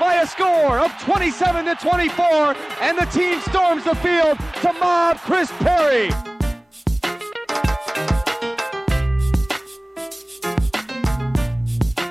by a score of 27 to 24, and the team storms the field to mob Chris Perry.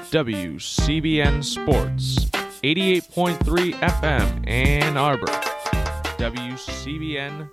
WCBN Sports, 88.3 FM Ann Arbor, WCBN.org.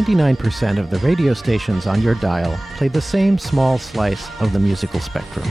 Ninety-nine percent of the radio stations on your dial play the same small slice of the musical spectrum.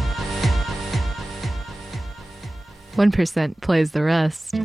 1% plays the rest.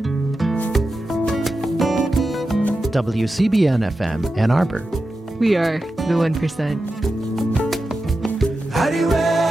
WCBN FM Ann Arbor. We are the 1%.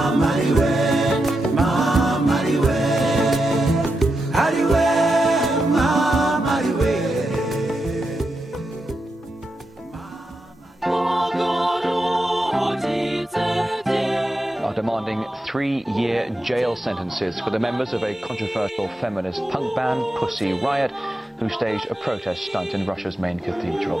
demanding three-year jail sentences for the members of a controversial feminist punk band, Pussy Riot, who staged a protest stunt in Russia's main cathedral.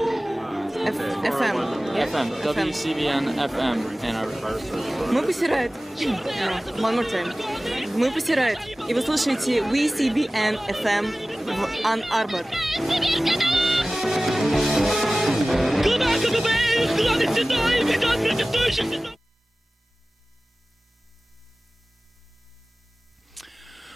FM. FM, WCBN FM, Ann Arbor. Мы посирает. One more time. Мы посирает. И вы слушаете WCBN FM в Ан Арбор.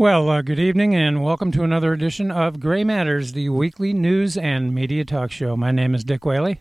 Well, uh, good evening and welcome to another edition of Gray Matters, the weekly news and media talk show. My name is Dick Whaley.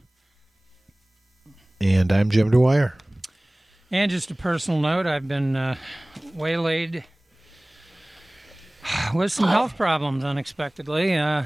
And I'm Jim Dwyer. And just a personal note, I've been uh, waylaid with some health problems unexpectedly. Uh,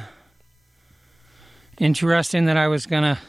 interesting that I was going to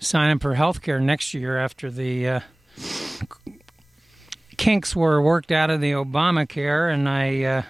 sign up for health care next year after the uh, kinks were worked out of the Obamacare, and I uh,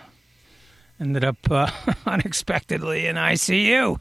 ended up uh, unexpectedly in ICU.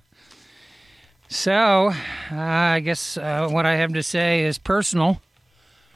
So, uh, I guess uh, what I have to say is personal.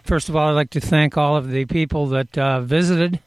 First of all, I'd like to thank all of the people that uh, visited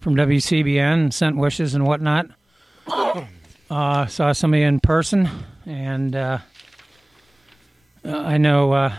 from WCBN and sent wishes and whatnot. Uh, saw some of you in person, and uh, I know uh,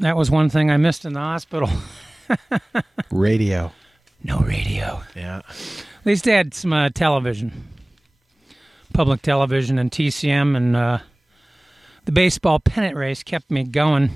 that was one thing I missed in the hospital. Radio. No radio. Yeah. At least they had some uh, television, public television, and TCM, and uh, the baseball pennant race kept me going.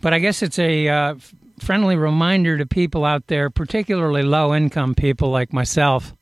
But I guess it's a uh, friendly reminder to people out there, particularly low income people like myself,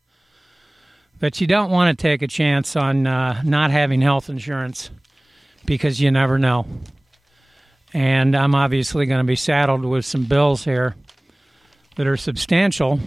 that you don't want to take a chance on uh, not having health insurance because you never know. And I'm obviously going to be saddled with some bills here that are substantial,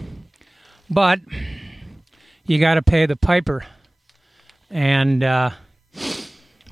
but you got to pay the piper. And uh,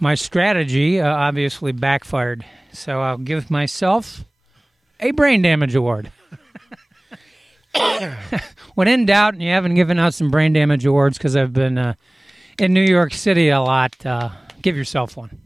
my strategy uh, obviously backfired. So I'll give myself a brain damage award. when in doubt, and you haven't given out some brain damage awards because I've been uh, in New York City a lot, uh, give yourself one.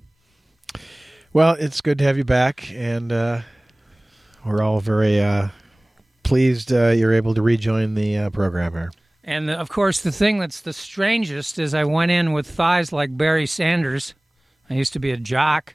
Well, it's good to have you back, and uh, we're all very uh, pleased uh, you're able to rejoin the uh, program here. And of course, the thing that's the strangest is I went in with thighs like Barry Sanders. I used to be a jock,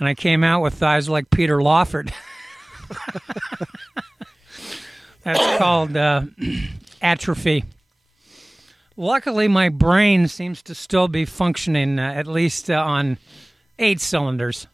and I came out with thighs like Peter Lawford. that's called uh, atrophy. Luckily, my brain seems to still be functioning, uh, at least uh, on eight cylinders.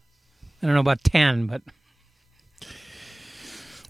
I don't know about ten, but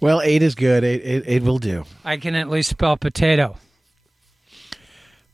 Well, eight is good. Eight, eight, eight will do. I can at least spell potato.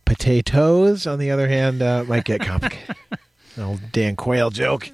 Potatoes, on the other hand, uh, might get complicated. Old Dan Quayle joke.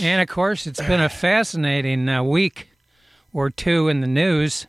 And of course, it's been a fascinating uh, week or two in the news.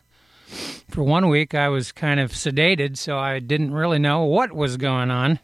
For one week, I was kind of sedated, so I didn't really know what was going on.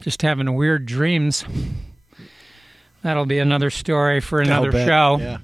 Just having weird dreams. That'll be another story for another show.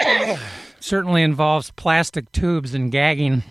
Yeah. Certainly involves plastic tubes and gagging.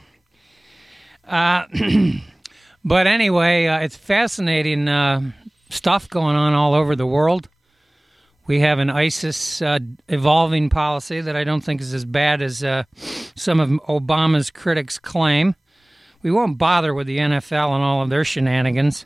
Uh, but anyway, uh, it's fascinating uh, stuff going on all over the world We have an ISIS uh, evolving policy that I don't think is as bad as uh, some of Obama's critics claim. We won't bother with the NFL and all of their shenanigans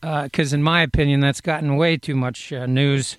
because, in my opinion, that's gotten way too much uh, news.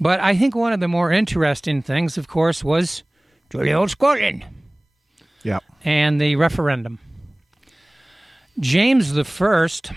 But I think one of the more interesting things, of course, was jolly old Scotland Yeah. and the referendum. James the First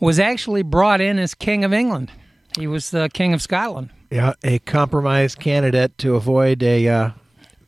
was actually brought in as King of England. He was the King of Scotland. Yeah, a compromise candidate to avoid a uh,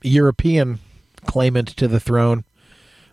European claimant to the throne.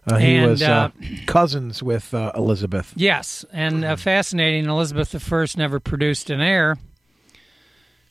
Uh, he And, was uh, uh, cousins with uh, Elizabeth. Yes, and uh, fascinating. Elizabeth I never produced an heir.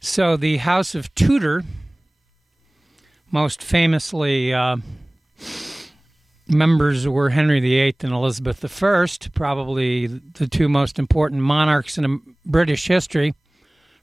So the House of Tudor, most famously, uh, members were Henry VIII and Elizabeth I, probably the two most important monarchs in um, British history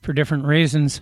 for different reasons.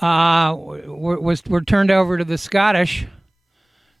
Uh, were, was were turned over to the Scottish,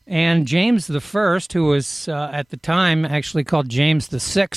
and James I, who was uh, at the time actually called James VI,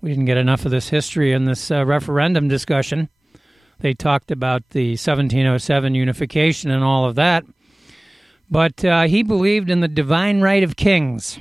We didn't get enough of this history in this uh, referendum discussion. They talked about the 1707 unification and all of that. But uh, he believed in the divine right of kings.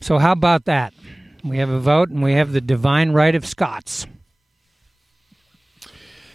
So, how about that? We have a vote and we have the divine right of Scots.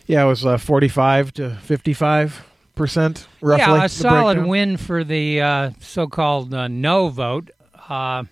Yeah, it was uh, 45 to 55 percent, roughly. Yeah, a solid breakdown. win for the uh, so called uh, no vote. Uh,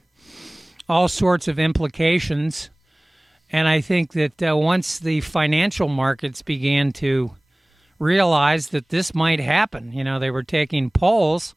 all sorts of implications. And I think that uh, once the financial markets began to realize that this might happen, you know, they were taking polls.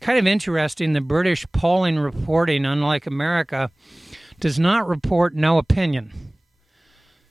Kind of interesting, the British polling reporting, unlike America, does not report no opinion.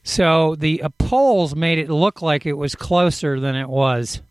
So the uh, polls made it look like it was closer than it was.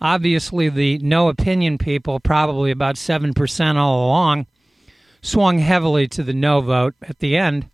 Obviously, the no opinion people, probably about 7% all along, swung heavily to the no vote at the end.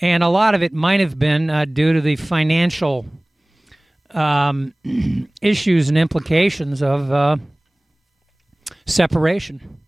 And a lot of it might have been uh, due to the financial um, issues and implications of uh, separation.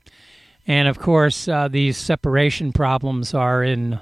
And of course, uh, these separation problems are in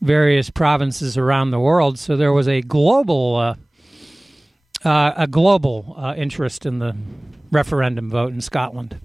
various provinces around the world. So there was a global, uh, uh, a global uh, interest in the referendum vote in Scotland.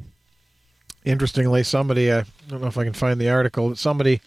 Interestingly, somebody, uh, I don't know if I can find the article, but somebody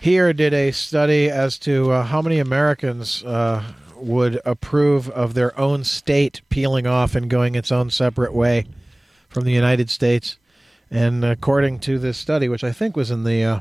here did a study as to uh, how many Americans uh, would approve of their own state peeling off and going its own separate way from the United States. And according to this study, which I think was in the uh,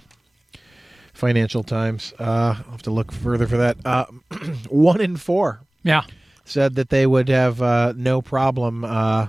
Financial Times, uh, I'll have to look further for that, uh, one in four Yeah. said that they would have uh, no problem uh,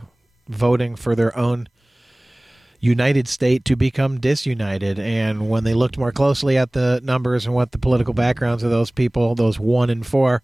voting for their own United State to become disunited. And when they looked more closely at the numbers and what the political backgrounds of those people, those one in four,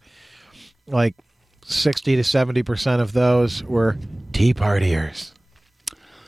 like 60 to 70% of those were Tea Partiers.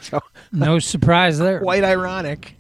So, No surprise there. quite ironic.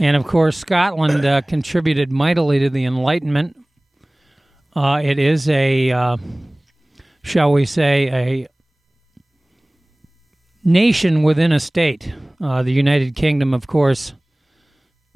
And of course, Scotland uh, contributed mightily to the Enlightenment. Uh, it is a, uh, shall we say, a nation within a state. Uh, the United Kingdom, of course,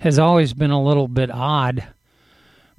has always been a little bit odd,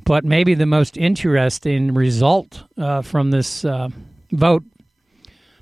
but maybe the most interesting result uh, from this uh, vote,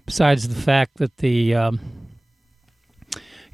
besides the fact that the um,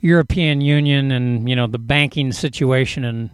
European Union and you know the banking situation in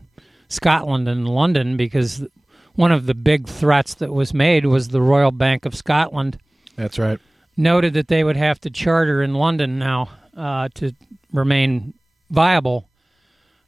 Scotland and London because one of the big threats that was made was the Royal Bank of Scotland That's right. noted that they would have to charter in London now uh, to remain viable.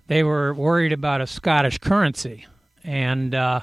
They were worried about a Scottish currency, and uh,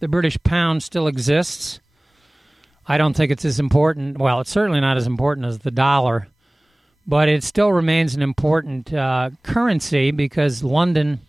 the British pound still exists. I don't think it's as important. Well, it's certainly not as important as the dollar, but it still remains an important uh, currency because London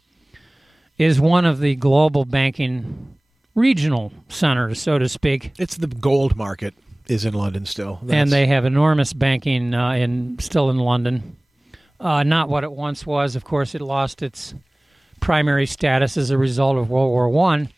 is one of the global banking regional centers, so to speak. It's the gold market is in London still. and they have enormous banking uh, in still in London. Uh, not what it once was. Of course, it lost its primary status as a result of World War One,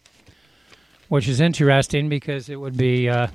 which is interesting because it would be uh,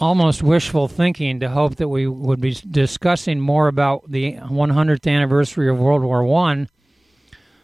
almost wishful thinking to hope that we would be discussing more about the 100th anniversary of World War One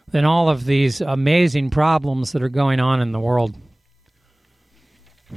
than all of these amazing problems that are going on in the world.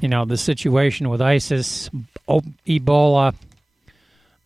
you know, the situation with ISIS, Ebola.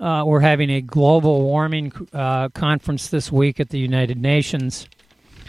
Uh, we're having a global warming uh, conference this week at the United Nations.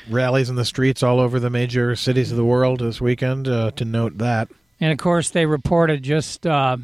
Rallies in the streets all over the major cities of the world this weekend uh, to note that. And of course, they reported just uh,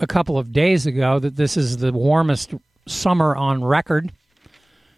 a couple of days ago that this is the warmest summer on record,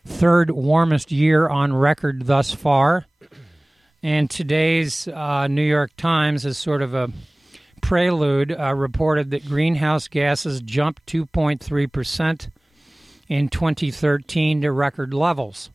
third warmest year on record thus far. And today's uh, New York Times is sort of a prelude, uh, reported that greenhouse gases jumped 2.3% in 2013 to record levels.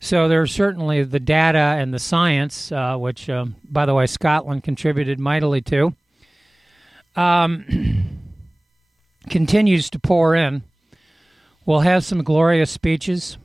So there's certainly the data and the science, uh, which, um, by the way, Scotland contributed mightily to, um, continues to pour in. We'll have some glorious speeches,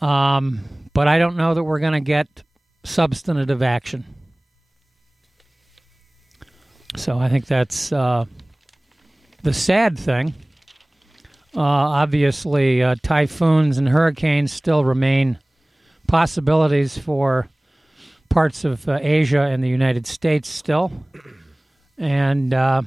um, but I don't know that we're going to get substantive action. So I think that's uh, the sad thing. Uh, obviously, uh, typhoons and hurricanes still remain possibilities for parts of uh, Asia and the United States still. And uh,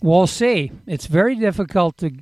we'll see. It's very difficult to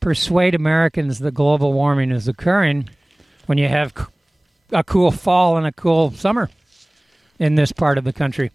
persuade Americans that global warming is occurring when you have a cool fall and a cool summer in this part of the country.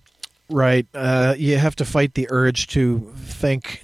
Right. Uh, you have to fight the urge to think,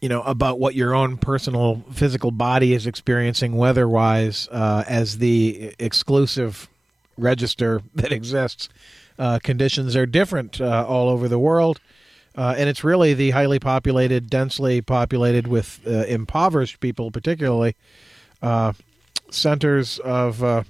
you know, about what your own personal physical body is experiencing weather wise uh, as the exclusive register that exists. Uh, conditions are different uh, all over the world. Uh, and it's really the highly populated, densely populated with uh, impoverished people, particularly centers of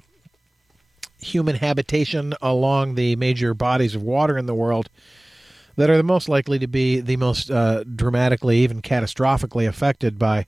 human habitation along the major bodies of water in the world that are the most likely to be the most uh, dramatically, even catastrophically affected by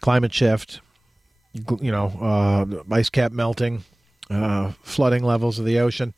climate shift, you know, uh, ice cap melting, uh, flooding levels of the ocean.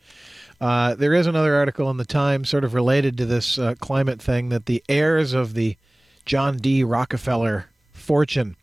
Uh, there is another article in the Times, sort of related to this uh, climate thing, that the heirs of the John D. Rockefeller fortune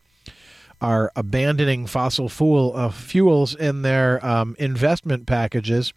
are abandoning fossil fuel uh, fuels in their um, investment packages.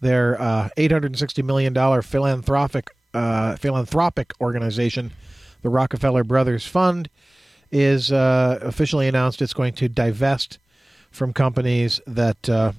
Their uh, 860 million dollar philanthropic uh, philanthropic organization, the Rockefeller Brothers Fund, is uh, officially announced it's going to divest from companies that uh,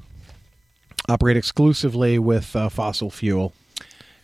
operate exclusively with uh, fossil fuel.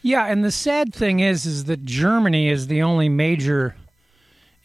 Yeah, and the sad thing is, is that Germany is the only major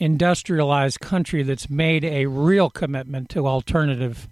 industrialized country that's made a real commitment to alternative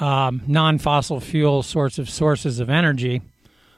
um, non-fossil fuel sorts of sources of energy.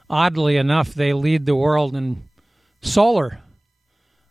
Oddly enough, they lead the world in solar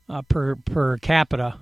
uh, per per capita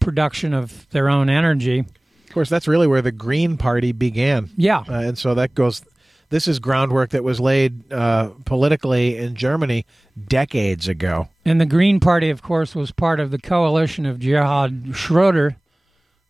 production of their own energy. Of course, that's really where the Green Party began. Yeah, uh, and so that goes. This is groundwork that was laid uh, politically in Germany decades ago. And the Green Party, of course, was part of the coalition of Gerhard Schroeder,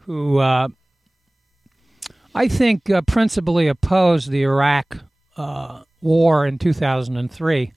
who uh, I think uh, principally opposed the Iraq uh, war in 2003.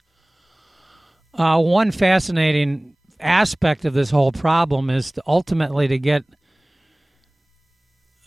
Uh, one fascinating aspect of this whole problem is to ultimately to get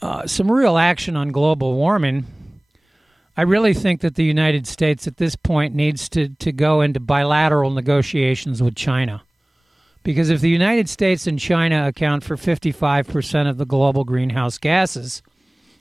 uh, some real action on global warming. I really think that the United States at this point needs to, to go into bilateral negotiations with China. Because if the United States and China account for 55% of the global greenhouse gases,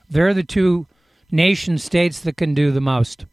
they're the two nation states that can do the most.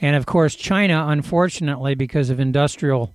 And of course, China, unfortunately, because of industrial,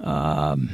um,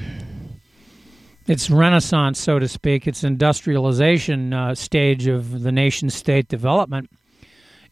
its renaissance, so to speak, its industrialization uh, stage of the nation state development,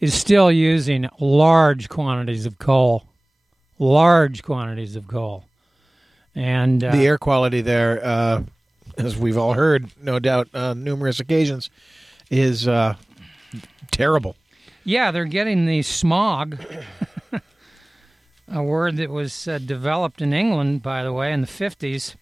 is still using large quantities of coal. Large quantities of coal. And uh, the air quality there, uh, as we've all heard, no doubt, on numerous occasions, is uh, terrible. Yeah, they're getting the smog, a word that was uh, developed in England, by the way, in the 50s,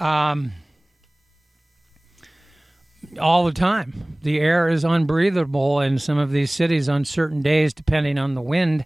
um, all the time. The air is unbreathable in some of these cities on certain days, depending on the wind.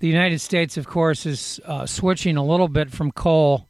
The United States, of course, is uh, switching a little bit from coal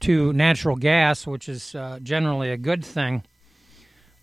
to natural gas, which is uh, generally a good thing.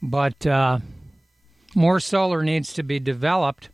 But uh, more solar needs to be developed.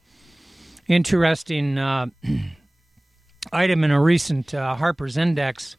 Interesting uh, item in a recent uh, Harper's Index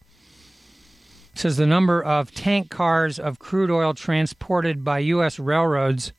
says the number of tank cars of crude oil transported by U.S. railroads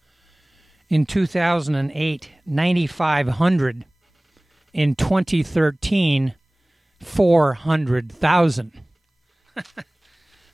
in 2008, 9,500. In 2013, 400,000.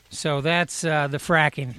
so that's uh, the fracking.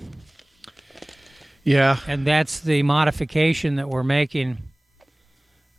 Yeah. And that's the modification that we're making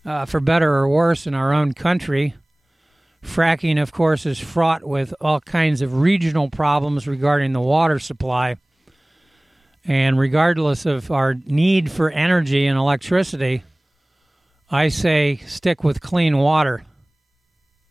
uh, for better or worse in our own country. Fracking, of course, is fraught with all kinds of regional problems regarding the water supply. And regardless of our need for energy and electricity, I say stick with clean water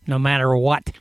no matter what.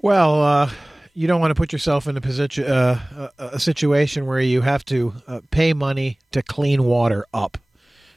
Well, uh, you don't want to put yourself in a position, uh, a, a situation where you have to uh, pay money to clean water up,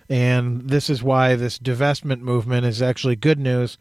and this is why this divestment movement is actually good news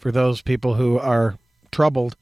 for those people who are troubled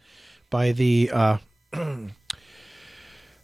by the uh,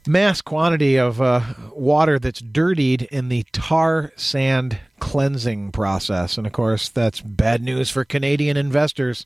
mass quantity of uh, water that's dirtied in the tar sand cleansing process. And of course, that's bad news for Canadian investors,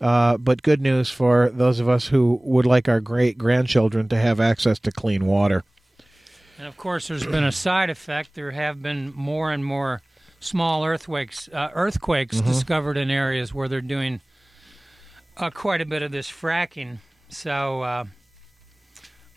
uh, but good news for those of us who would like our great grandchildren to have access to clean water. And of course, there's been a side effect. There have been more and more small earthquakes, uh, earthquakes Mhm. discovered in areas where they're doing uh, quite a bit of this fracking. So uh,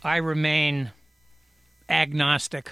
I remain agnostic,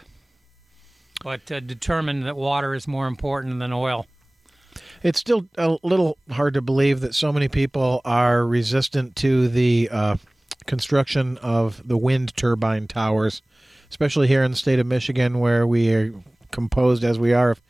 but uh, determined that water is more important than oil. It's still a little hard to believe that so many people are resistant to the uh, construction of the wind turbine towers, especially here in the state of Michigan, where we are composed as we are of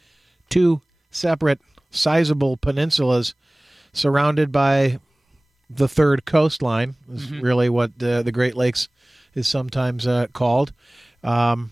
two separate, sizable peninsulas surrounded by the third coastline, is Mhm. really what uh, the Great Lakes is sometimes uh, called. Um,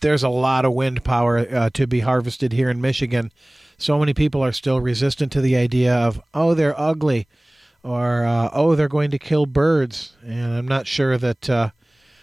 there's a lot of wind power uh, to be harvested here in Michigan. So many people are still resistant to the idea of, oh, they're ugly, or uh, oh, they're going to kill birds. And I'm not sure that uh,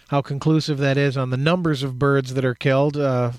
how conclusive that is on the numbers of birds that are killed. Uh,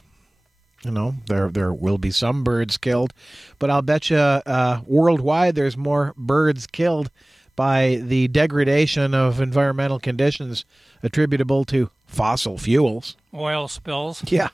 you know, there there will be some birds killed, but I'll bet you uh, worldwide there's more birds killed by the degradation of environmental conditions attributable to fossil fuels. Oil spills. Yeah.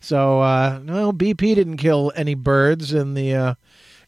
So, uh, no, BP didn't kill any birds in the uh,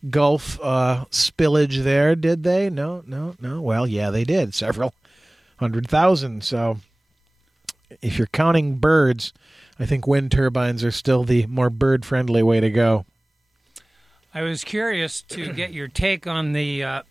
Gulf uh, spillage there, did they? No, no, no. Well, yeah, they did. Several hundred thousand. So, if you're counting birds, I think wind turbines are still the more bird friendly way to go. I was curious to get your take on the uh,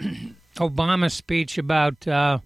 Obama speech about uh,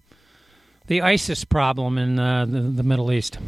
the ISIS problem in uh, the, the Middle East.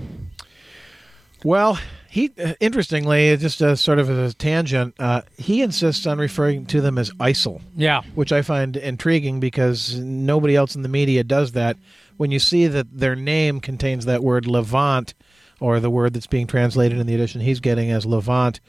Well, he uh, interestingly, just a sort of a tangent, uh, he insists on referring to them as ISIL. Yeah. which I find intriguing because nobody else in the media does that. When you see that their name contains that word Levant, or the word that's being translated in the edition he's getting as Levant,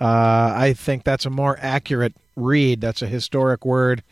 uh, I think that's a more accurate read. That's a historic word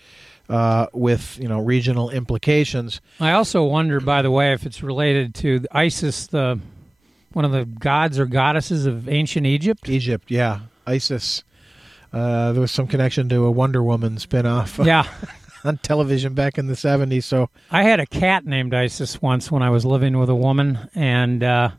uh, with you know regional implications. I also wonder, by the way, if it's related to ISIS, the one of the gods or goddesses of ancient Egypt. Egypt, yeah, ISIS. Uh, there was some connection to a Wonder Woman spinoff. Yeah. on television back in the seventies. So I had a cat named Isis once when I was living with a woman, and uh,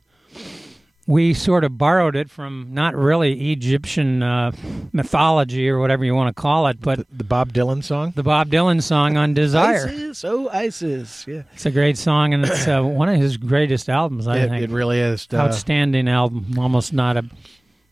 we sort of borrowed it from not really Egyptian uh, mythology or whatever you want to call it, but the Bob Dylan song, the Bob Dylan song on Desire. ISIS, oh ISIS, yeah. It's a great song, and it's uh, one of his greatest albums. I It- think it really is. Uh, outstanding album. Almost not a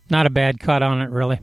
not a bad cut on it, really.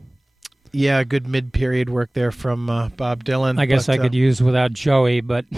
Yeah, good mid-period work there from uh, Bob Dylan. I guess but, I uh, could use without Joey, but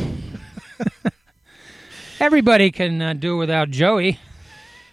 everybody can uh, do without Joey.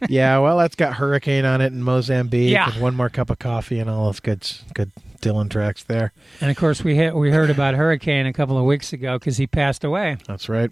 Yeah, well, that's got Hurricane on it in Mozambique. Yeah. and one more cup of coffee and all those good, good Dylan tracks there. And of course, we ha- we heard about Hurricane a couple of weeks ago because he passed away. That's right.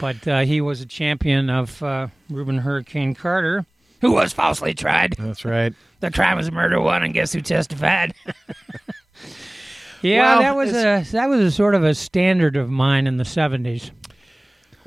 But uh, he was a champion of uh, Rubin Hurricane Carter, who was falsely tried. That's right. The crime was murder one, and guess who testified? yeah, Well, that was a that was a sort of a standard of mine in the seventies.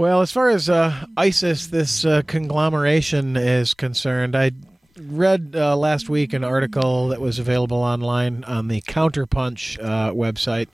Well, as far as uh, ISIS, this uh, conglomeration is concerned, I read uh, last week an article that was available online on the Counterpunch uh, website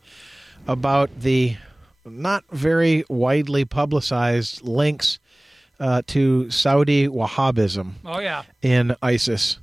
about the not very widely publicized links uh, to Saudi Wahhabism Oh yeah. in ISIS.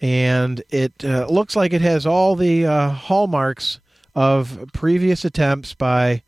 And it uh, looks like it has all the uh, hallmarks of previous attempts by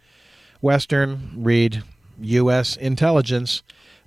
Western, read U.S. intelligence,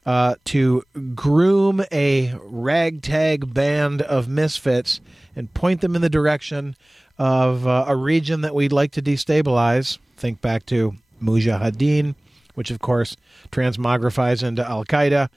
uh, to groom a ragtag band of misfits and point them in the direction of uh, a region that we'd like to destabilize. Think back to Mujahideen, which of course transmogrifies into Al Qaeda.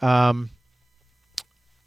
Um,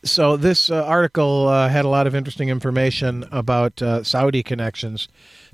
so this uh, article uh, had a lot of interesting information about uh, Saudi connections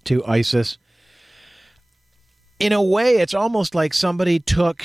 to ISIS. In a way, it's almost like somebody took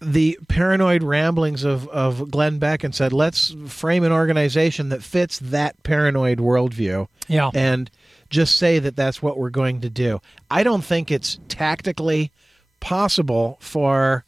the paranoid ramblings of, of Glenn Beck and said, let's frame an organization that fits that paranoid worldview Yeah. and just say that that's what we're going to do. I don't think it's tactically possible for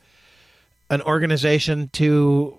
an organization to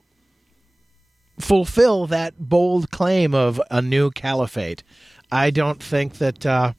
fulfill that bold claim of a new caliphate. I don't think that uh,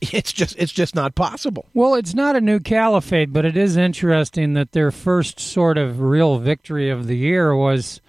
it's just it's just not possible. Well, it's not a new caliphate, but it is interesting that their first sort of real victory of the year was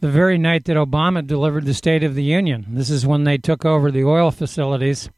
the very night that Obama delivered the State of the Union. This is when they took over the oil facilities.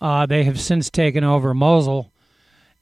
Uh, they have since taken over Mosul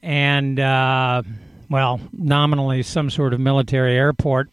and, uh, well, nominally some sort of military airport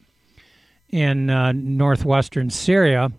in uh, northwestern Syria.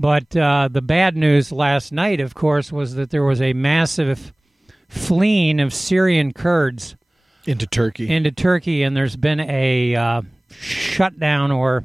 But uh, the bad news last night, of course, was that there was a massive fleeing of Syrian Kurds Into Turkey. into Turkey, and there's been a uh, shutdown or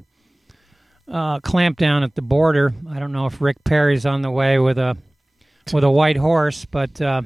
uh, clampdown at the border. I don't know if Rick Perry's on the way with a with a white horse, but uh,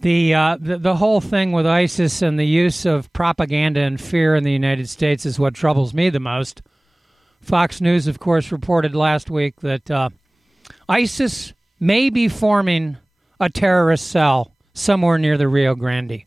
the, uh, the the whole thing with ISIS and the use of propaganda and fear in the United States is what troubles me the most. Fox News, of course, reported last week that uh, ISIS may be forming a terrorist cell somewhere near the Rio Grande.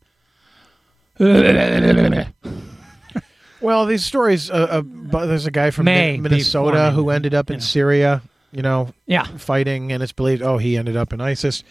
Well, these stories. Uh, uh, there's a guy from May Minnesota who ended up in you know. Syria. You know, Yeah. fighting, and it's believed. Oh, he ended up in ISIS.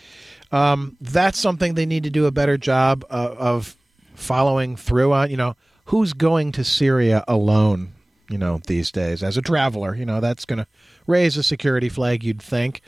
Um, that's something they need to do a better job of, of following through on. You know, who's going to Syria alone? You know, these days as a traveler. You know, that's going to raise a security flag. You'd think.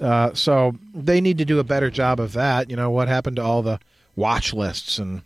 Uh, so they need to do a better job of that. You know, what happened to all the watch lists and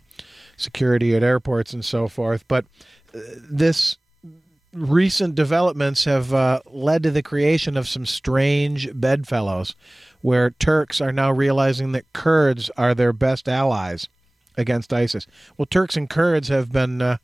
security at airports and so forth. But uh, this recent developments have uh, led to the creation of some strange bedfellows where Turks are now realizing that Kurds are their best allies against ISIS. Well, Turks and Kurds have been uh,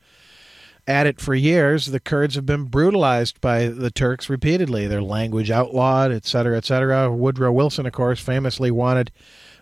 at it for years. The Kurds have been brutalized by the Turks repeatedly, their language outlawed, et cetera, et cetera. Woodrow Wilson, of course, famously wanted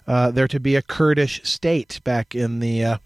uh, there to be a Kurdish state back in the uh,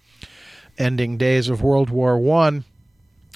ending days of World War One.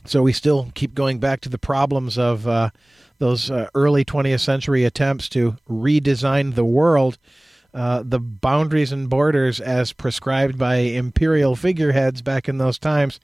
So we still keep going back to the problems of uh, those uh, early 20th century attempts to redesign the world. Uh, the boundaries and borders, as prescribed by imperial figureheads back in those times,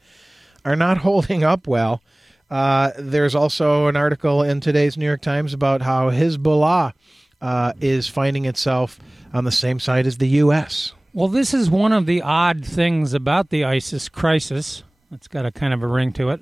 are not holding up well. Uh, there's also an article in today's New York Times about how Hezbollah uh, is finding itself on the same side as the U.S. Well, this is one of the odd things about the ISIS crisis. It's got a kind of a ring to it.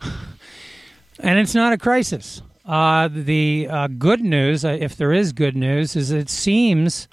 and it's not a crisis. Uh, the uh, good news, uh, if there is good news, is it seems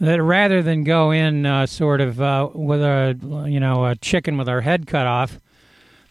that rather than go in uh, sort of uh, with a you know a chicken with our head cut off,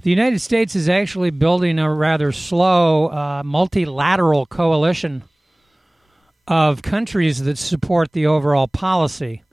the United States is actually building a rather slow uh, multilateral coalition of countries that support the overall policy.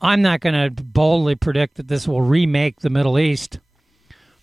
I'm not going to boldly predict that this will remake the Middle East,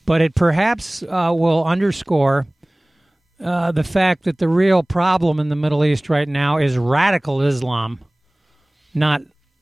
but it perhaps uh, will underscore uh, the fact that the real problem in the Middle East right now is radical Islam, not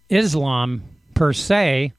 Islam per se,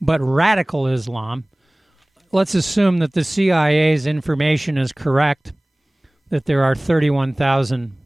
but radical Islam. Let's assume that the CIA's information is correct, that there are 31,000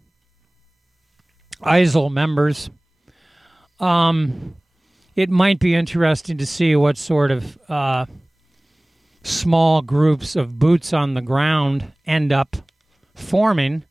ISIL members. Um, it might be interesting to see what sort of uh, small groups of boots on the ground end up forming.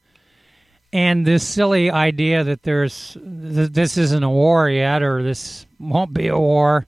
And this silly idea that there's th- this isn't a war yet, or this won't be a war.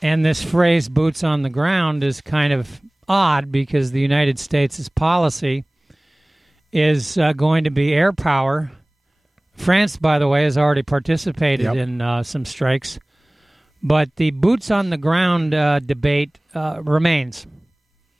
And this phrase "boots on the ground" is kind of odd because the United States' policy is uh, going to be air power. France, by the way, has already participated Yep. in uh, some strikes, but the boots on the ground uh, debate uh, remains.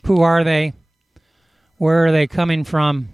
Who are they? Where are they coming from?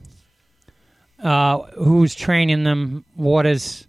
Uh, who's training them? What is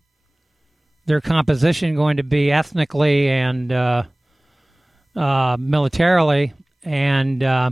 their composition going to be ethnically and uh, uh, militarily? And uh,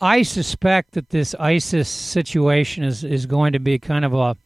I suspect that this ISIS situation is, is going to be kind of a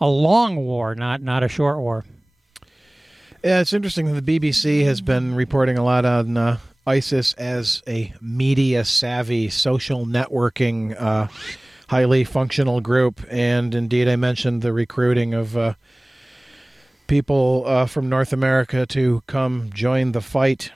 a long war, not not a short war. Yeah, it's interesting that the BBC has been reporting a lot on uh, ISIS as a media savvy social networking, uh, highly functional group. And indeed, I mentioned the recruiting of uh, people uh, from North America to come join the fight.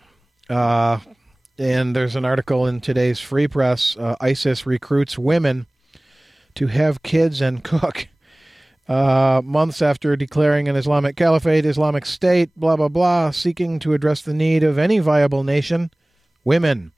Uh, and there's an article in today's Free Press uh, ISIS recruits women to have kids and cook. Uh, months after declaring an Islamic caliphate, Islamic State, blah, blah, blah, seeking to address the need of any viable nation, women.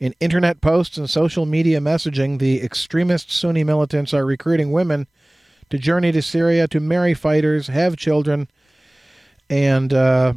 In internet posts and social media messaging, the extremist Sunni militants are recruiting women to journey to Syria to marry fighters, have children, and uh,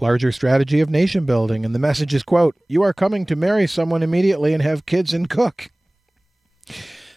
larger strategy of nation building. And the message is, quote, you are coming to marry someone immediately and have kids and cook.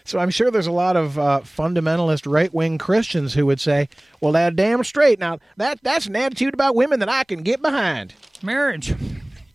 So I'm sure there's a lot of uh, fundamentalist right-wing Christians who would say, "Well, that damn straight. Now that that's an attitude about women that I can get behind. Marriage,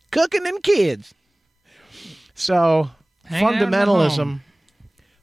cooking, and kids." So Hang fundamentalism,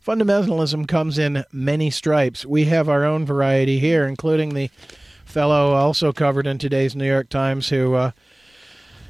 fundamentalism comes in many stripes. We have our own variety here, including the fellow also covered in today's New York Times who uh,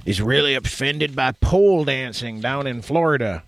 is really offended by pole dancing down in Florida.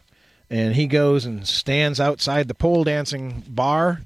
And he goes and stands outside the pole dancing bar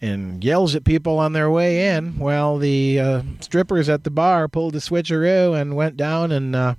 and yells at people on their way in. Well, the uh, strippers at the bar pulled the switcheroo and went down, and uh,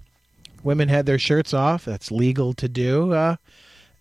women had their shirts off. That's legal to do. Uh,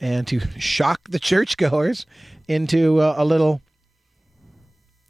and to shock the churchgoers into uh, a little.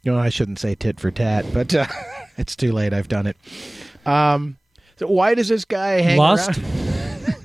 No, I shouldn't say tit for tat, but uh, it's too late. I've done it. Um, so why does this guy hang Lust? around?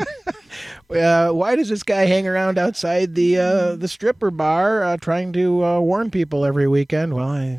uh, why does this guy hang around outside the uh, the stripper bar uh, trying to uh, warn people every weekend? Well, I,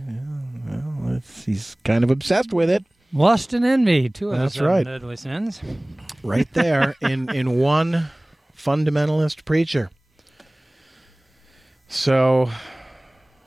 well it's, he's kind of obsessed with it. Lust and envy, two of That's right. deadly sins. Right there in in one fundamentalist preacher. So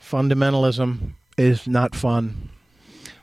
fundamentalism is not fun.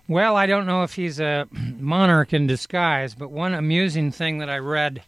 Well, I don't know if he's a monarch in disguise, but one amusing thing that I read,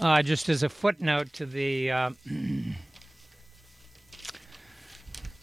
uh, just as a footnote to the uh,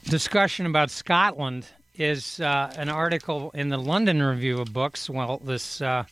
discussion about Scotland, is uh, an article in the London Review of Books. Well, this uh,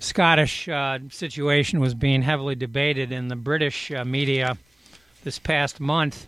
Scottish uh, situation was being heavily debated in the British uh, media this past month.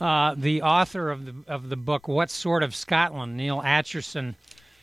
Uh, the author of the of the book, "What Sort of Scotland," Neal Ascherson,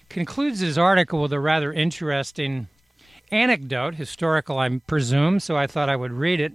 concludes his article with a rather interesting anecdote, historical, I presume. So I thought I would read it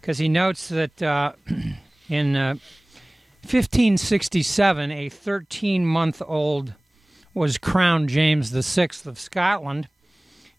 because he notes that uh, in uh, 1567, a 13-month-old was crowned James VI of Scotland.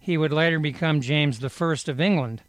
He would later become James I of England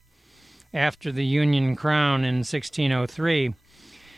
after the Union crown in 1603.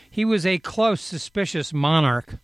He was a close, suspicious monarch.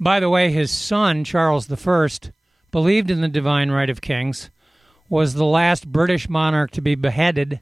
By the way, his son, Charles I, believed in the divine right of kings, was the last British monarch to be beheaded,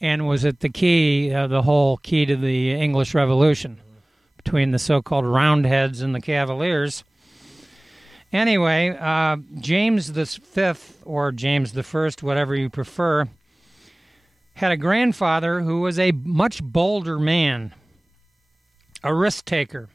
and was at the key, uh, the whole key to the English Revolution between the so called Roundheads and the Cavaliers. Anyway, uh, James the Fifth or James the First, whatever you prefer, had a grandfather who was a much bolder man, a risk taker.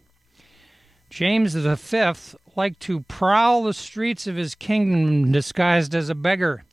James the Fifth liked to prowl the streets of his kingdom disguised as a beggar,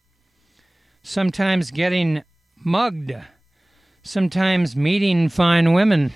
sometimes getting mugged, sometimes meeting fine women.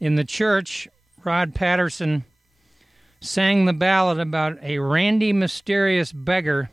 In the church, Rod Paterson sang the ballad about a randy, mysterious beggar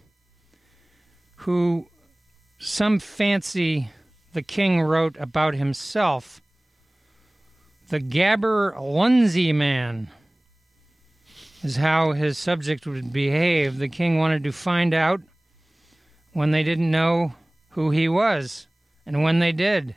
who some fancy the king wrote about himself. The Gaberlunzie man. is how his subject would behave. The king wanted to find out when they didn't know who he was, and when they did.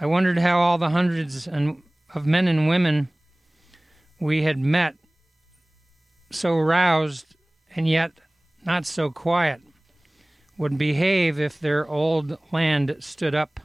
I wondered how all the hundreds and- of men and women we had met, so roused and yet not so quiet, would behave if their old land stood up,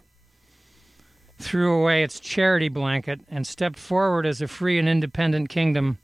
threw away its charity blanket, and stepped forward as a free and independent kingdom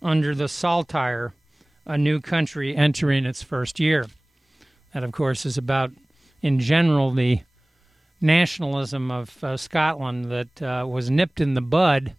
under the Saltire, a new country entering its first year. That, of course, is about, in general, the nationalism of uh, Scotland that uh, was nipped in the bud.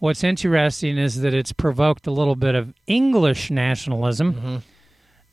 What's interesting is that it's provoked a little bit of English nationalism.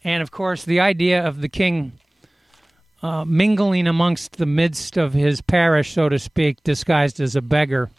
And, of course, the idea of the king uh, mingling amongst the midst of his parish, so to speak, disguised as a beggar,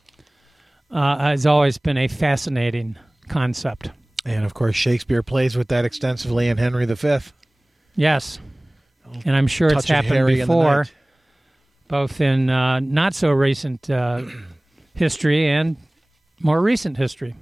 uh, has always been a fascinating concept. And of course, Shakespeare plays with that extensively in Henry V. Yes. And I'm sure it's Touch of happened in before, night. both in uh, not so recent uh, history and more recent history.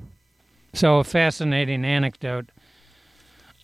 So, a fascinating anecdote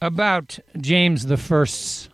about James I's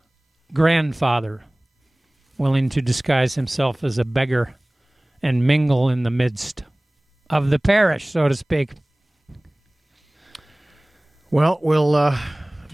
grandfather, willing to disguise himself as a beggar and mingle in the midst of the parish, so to speak. Well, we'll uh,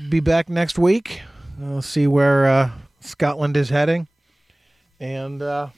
be back next week. We'll see where uh, Scotland is heading and uh,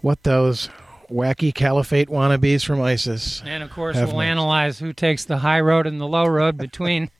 what those wacky caliphate wannabes from ISIS. And of course, we'll analyze who takes the high road and the low road between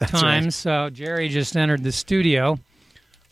times. right. So Jerry just entered the studio.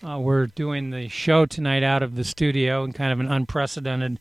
Uh, we're doing the show tonight out of the studio in kind of an unprecedented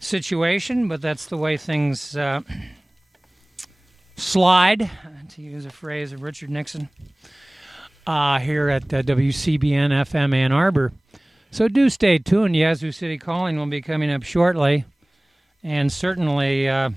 situation, but that's the way things uh, slide, to use a phrase of Richard Nixon, uh, here at uh, WCBN FM Ann Arbor. So do stay tuned. Yazoo City Calling will be coming up shortly. And certainly, uh,